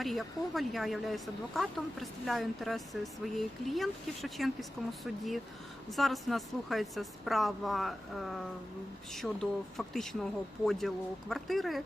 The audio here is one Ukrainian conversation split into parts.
Марія Коваль, я являюся адвокатом, представляю інтереси своєї клієнтки в Шевченківському суді. Зараз у нас слухається справа е, щодо фактичного поділу квартири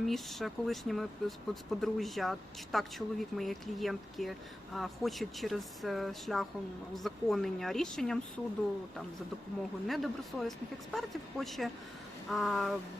між колишніми з подружжя. Так, чоловік моєї клієнтки хоче через е, шляхом узаконення рішенням суду, там за допомогою недобросовісних експертів, хоче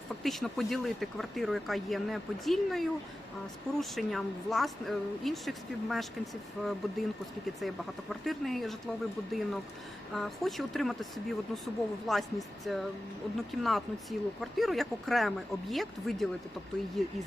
фактично поділити квартиру, яка є неподільною, з порушенням власне е, інших співмешканців е, будинку, оскільки це є багатоквартирний житловий будинок. А, Хоче отримати собі в одноособову власність е, однокімнатну цілу квартиру як окремий об'єкт, виділити, тобто її із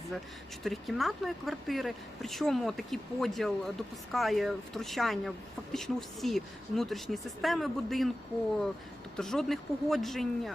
чотирикімнатної квартири. Причому такий поділ допускає втручання фактично у всі внутрішні системи будинку, тобто жодних погоджень.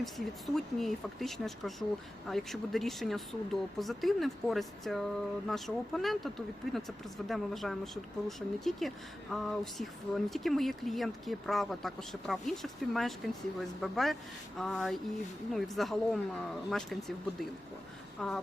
Вони всі відсутні, і фактично я ж кажу, якщо буде рішення суду позитивним в користь е, нашого опонента, то відповідно це призведе. Ми вважаємо, що порушень не тільки у всіх не тільки моєї клієнтки права, також і прав інших співмешканців СББ і ну і взагалом мешканців будинку.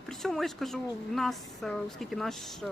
При цьому я ж кажу, в нас, е, оскільки наш е,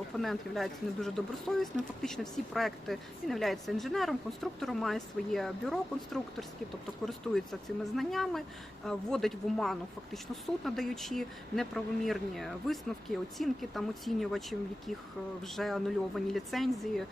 опонент є не дуже добросовісним, фактично всі проекти він є інженером, конструктором, має своє бюро конструкторське, тобто користується цими знаннями, е, вводить в оману фактично суд, надаючи неправомірні висновки, оцінки там оцінювачів, в яких вже анульовані ліцензії,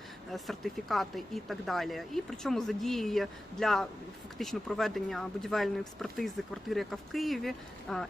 сертифікати і так далі. І причому задіює для фактично проведення будівельної експертизи квартири, яка в Києві,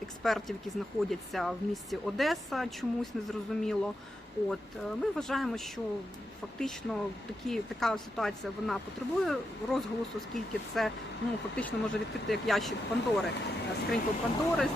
експертів, які знаходяться в місті Одеса, чомусь незрозуміло. От е, ми вважаємо, що фактично такі така ситуація вона потребує розголосу, оскільки це ну фактично може відкрити як ящик Пандори, е, скриньку Пандори е,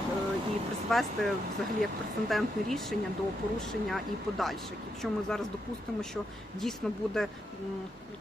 і призвести взагалі як прецедентне рішення до порушення і подальших. Якщо ми зараз допустимо, що дійсно буде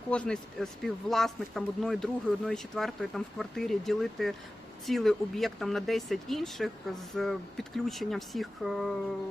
кожний співвласник там одної, другої, одної четвертої там в квартирі ділити цілий об'єктам на 10 інших з підключенням всіх е,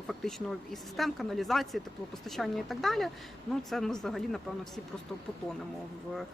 фактично і систем каналізації, теплопостачання і так далі. Ну це ми взагалі напевно всі просто потонемо в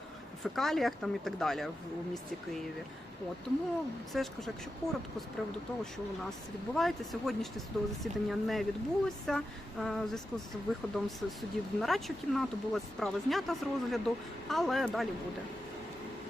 фекаліях там і так далі в місті Києві. От тому це ж кажу, якщо коротко з приводу того, що у нас відбувається, сьогоднішнє судове засідання не відбулося. Е, У зв'язку з виходом з судів в нарадчу кімнату була справа знята з розгляду, але далі буде.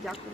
Дякую.